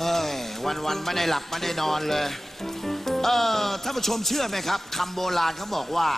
เอ้ยวันวันๆไม่ได้หลับไม่ได้นอนเลย เออท่านผู้ชมเชื่อไหมครับคำโบราณเขาบอกว่า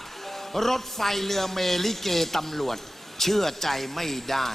รถไฟเรือเมลิเกตำรวจ เชื่อใจไม่ได้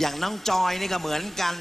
อย่างน้องจอยนี่ก็เหมือนกัน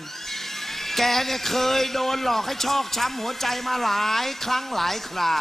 แกเนี่ยเคยโดนหลอกให้ชอกช้ำหัวใจมาหลายครั้งหลายครา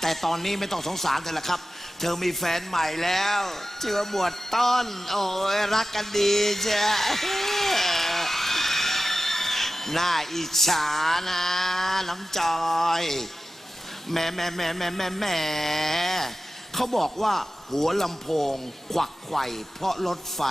แต่ตอนนี้ไม่ต้องสงสารเธอละครับ เธอมีแฟนใหม่แล้วชื่อว่าบวชต้น โอ้ยรักกันดีเจ้ น่าอิจฉานะ น้องจอยแม่แม่แม่แม่แม่แม่เขาบอกว่าหัวลำโพงควักไข่เพราะรถไฟ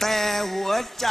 แต่หัวใจ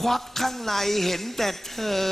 ควักข้างในเห็นแต่เธอ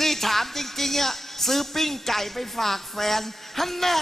นี่ถามจริงๆอะซื้อปิ้งไก่ไปฝากแฟนฮันแน่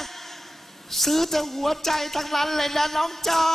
ซื้อแต่หัวใจทั้งนั้นเลยนะน้องจอ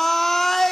ย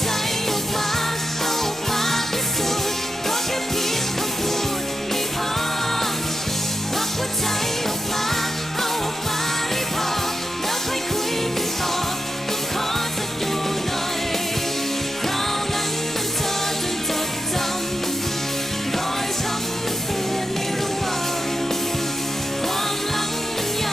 ใจออกม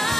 า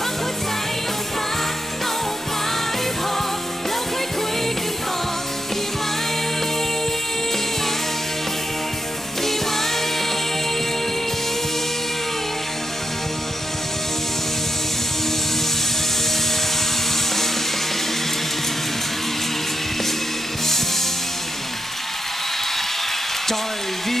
จอยวี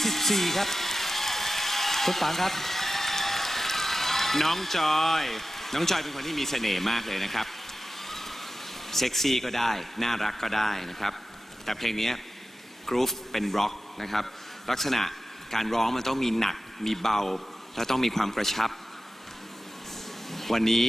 24 ครับ คุณปังครับ น้องจอย น้องจอยเป็นคนที่มีเสน่ห์มากเลยนะครับ เซ็กซี่ก็ได้ น่ารักก็ได้นะครับ แต่เพลงนี้กรูฟเป็นร็อกนะครับ ลักษณะการร้องมันต้องมีหนัก มีเบา แล้วต้องมีความกระชับ วันนี้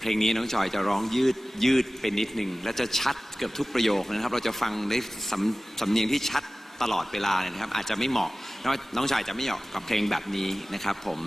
เพลงนี้น้องจอยจะร้องยืดยืดเป็นนิดหนึ่งและจะชัดเกือบทุกประโยคนะครับ เราจะฟังได้สำสำเนียงที่ชัด ตลอดเวลาเลยนะครับอาจจะไม่เหมาะน้องน้องชายจะไม่เหมาะกับเพลงแบบนี้นะครับผม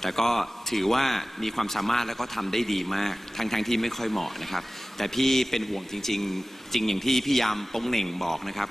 แต่ก็ถือว่ามีความสามารถแล้วก็ทำได้ดีมากทั้งทั้งที่ไม่ค่อยเหมาะนะครับ แต่พี่เป็นห่วงจริง ๆ จริงอย่างที่พี่ยามโป้งเหน่งบอกนะครับ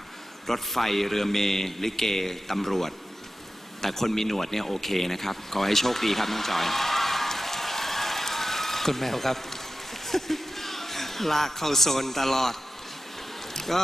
รถไฟเรือเมล์ลิเกตำรวจ แต่คนมีหนวดเนี่ยโอเคนะครับขอให้โชคดีครับน้องจอยคุณแมวครับ ลากเข้าโซนตลอด ก็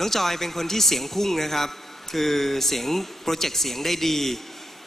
น้องจอยเป็นคนที่เสียงพุ่งนะครับ คือเสียงโปรเจกต์เสียงได้ดี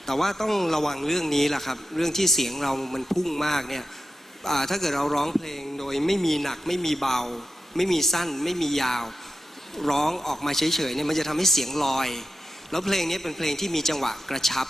แต่ว่าต้องระวังเรื่องนี้แหละครับ เรื่องที่เสียงเรามันพุ่งมากเนี่ยถ้าเกิดเราร้องเพลงโดยไม่มีหนักไม่มีเบา ไม่มีสั้น ไม่มียาว ร้องออกมาเฉยๆเนี่ยมันจะทำให้เสียงลอย แล้วเพลงนี้เป็นเพลงที่มีจังหวะกระชับ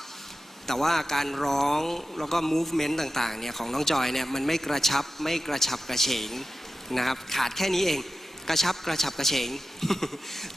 แต่ว่าการร้องแล้วก็ movement ต่างๆเนี่ยของน้องจอยเนี่ยมันไม่กระชับไม่กระชับกระเฉงนะครับขาดแค่นี้เอง กระชับกระชับกระเฉง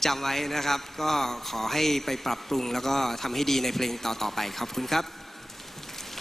จำไว้นะครับ ก็ขอให้ไปปรับปรุงแล้วก็ทำให้ดีในเพลงต่อๆไปขอบคุณครับ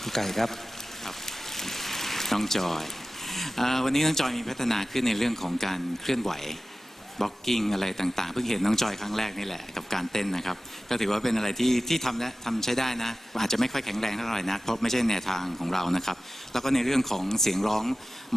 คุณไก่ครับน้องจอยเออวันนี้น้องจอยมีพัฒนาขึ้นในเรื่องของการเคลื่อนไหว บล็อกกิ้งอะไรต่างๆ เพิ่งเห็นน้องจอยครั้งแรกนี่แหละกับการเต้นนะครับ ก็ถือว่าเป็นอะไรที่ที่ทำและทำใช้ได้นะ อาจจะไม่ค่อยแข็งแรงเท่าไหร่นะเพราะไม่ใช่แนวทางของเรานะครับ แล้วก็ในเรื่องของเสียงร้อง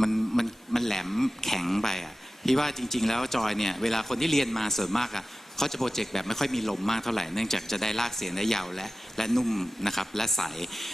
มันมันมันแหลมแข็งไปอะพี่ว่าจริง ๆ แล้วจอยเนี่ยเวลาคนที่เรียนมาส่วนมากอะเขาจะโปรเจกต์แบบไม่ค่อยมีลมมากเท่าไหร่เนื่องจากจะได้ลากเสียงได้ยาวและและนุ่มนะครับและใส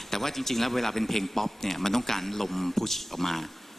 แต่ว่าจริง ๆ แล้วเวลาเป็นเพลงป๊อปเนี่ยมันต้องการลมพุชออกมา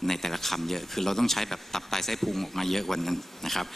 ในแต่ละคำเยอะ คือเราต้องใช้แบบตับไตไส้พุงออกมาเยอะกว่านั้นนะครับ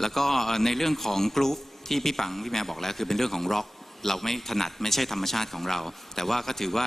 แล้วก็ในเรื่องของกรุ๊ปที่พี่ปังพี่แม่บอกแล้ว คือเป็นเรื่องของร็อกเราไม่ถนัดไม่ใช่ธรรมชาติของเรา แต่ว่าก็ถือว่า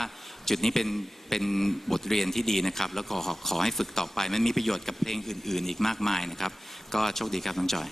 จุดนี้เป็นเป็นบทเรียนที่ดีนะครับ แล้วก็ขอขอให้ฝึกต่อไป มันมีประโยชน์กับเพลงอื่น ๆ อีกมากมายนะครับ ก็โชคดีครับน้องจอย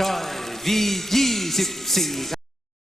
จอย V 24ครับสี่